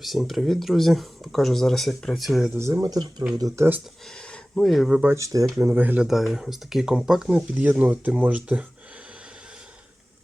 Всім привіт, друзі! Покажу зараз, як працює дозиметр, проведу тест. Ну і ви бачите, як він виглядає. Ось такий компактний, під'єднувати можете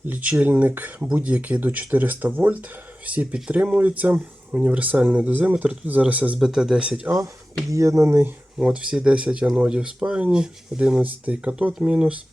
лічильник будь-який до 400 вольт. Всі підтримуються. Універсальний дозиметр. Тут зараз SBT10A під'єднаний. От Всі 10 анодів спаяні, 11 катод мінус.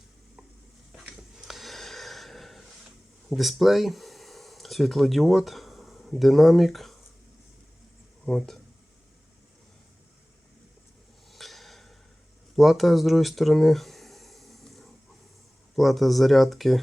Дисплей, світлодіод, динамік. От. Плата з другої сторони. Плата зарядки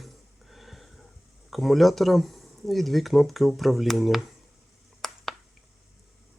акумулятора і дві кнопки управління.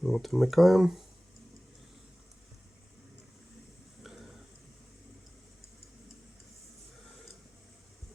От, вмикаємо.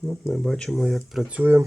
От ми бачимо, як працює.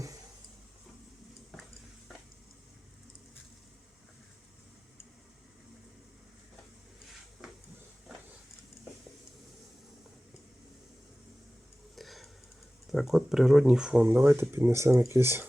Так, от природній фон. Давайте піднесемо якесь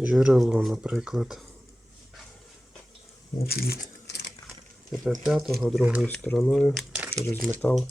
джерело, наприклад. Від ТП5 другою стороною через метал.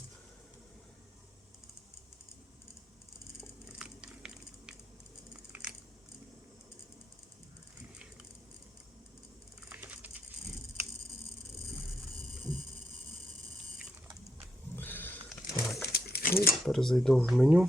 Так, і тепер зайду в меню.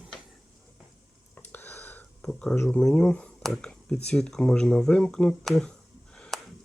Покажу меню. Так, підсвітку можна вимкнути.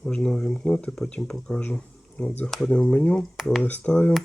Можна вимкнути, потім покажу. От Заходимо в меню, пролистаю.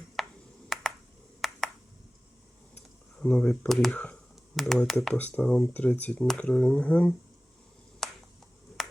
Новий поріг. Давайте поставимо 30 мікрорентген.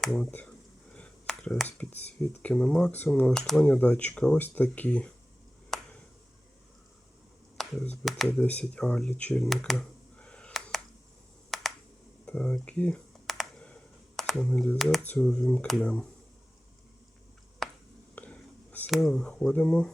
От. Якраз підсвітки на максимум. Налаштування датчика. Ось такі. СБТ-10А лічильника. Так, і сигналізацію вимкнемо. Все, виходимо.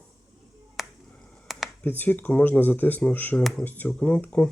Підсвітку можна затиснувши ось цю кнопку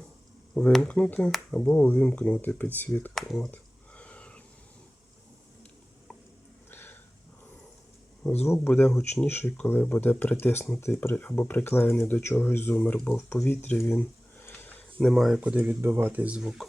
вимкнути або увімкнути підсвітку. От. Звук буде гучніший, коли буде притиснутий або приклеєний до чогось зумер, бо в повітрі він не має куди відбивати звук.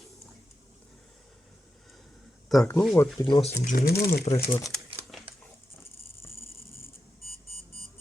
Так, ну от підносимо джерело, наприклад.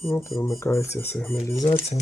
От вимикається сигналізація.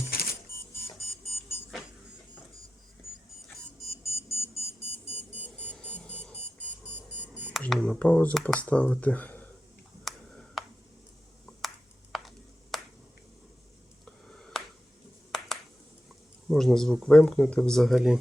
Можна на паузу поставити. Можна звук вимкнути взагалі.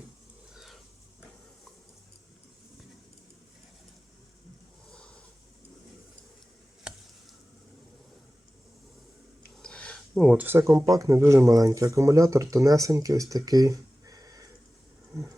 Ну от, все компактне, дуже маленький. Акумулятор тонесенький, ось такий,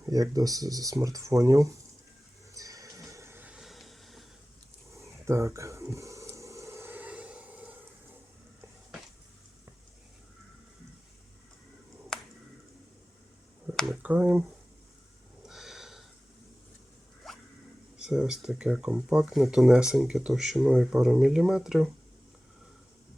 як до смартфонів. Так. Вимикаємо. Все ось таке компактне, тонесеньке, товщиною пару міліметрів.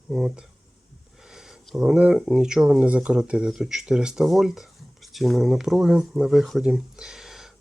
От. Головне нічого не закоротити. Тут 400 вольт постійної напруги на виході.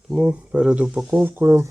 Тому перед упаковкою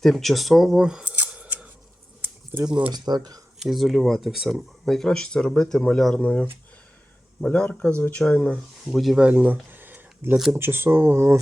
тимчасово потрібно ось так ізолювати все. Найкраще це робити малярною. Малярка, звичайно, будівельна. Для тимчасового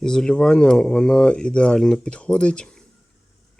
ізолювання вона ідеально підходить,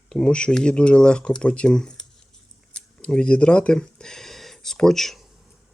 тому що її дуже легко потім відідрати. Скотч,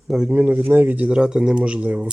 на відміну від неї, відідрати неможливо.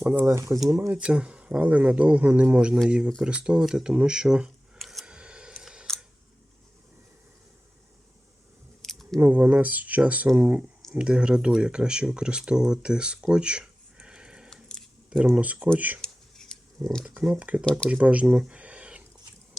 Вона легко знімається, але надовго не можна її використовувати, тому що ну, вона з часом деградує. Краще використовувати скотч, термоскотч. От, кнопки також бажано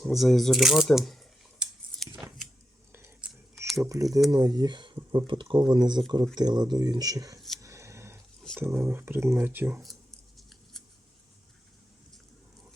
заізолювати щоб людина їх випадково не закрутила до інших металевих предметів.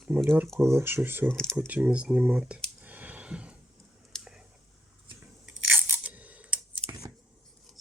Малярку легше всього потім і знімати.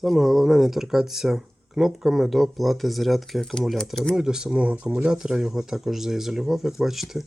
Саме головне не торкатися кнопками до плати зарядки акумулятора. Ну і до самого акумулятора його також заізолював, як бачите,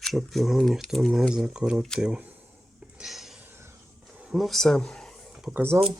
щоб його ніхто не закоротив. Ну все показав.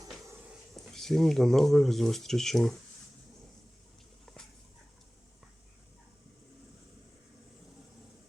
Всім до нових зустрічей.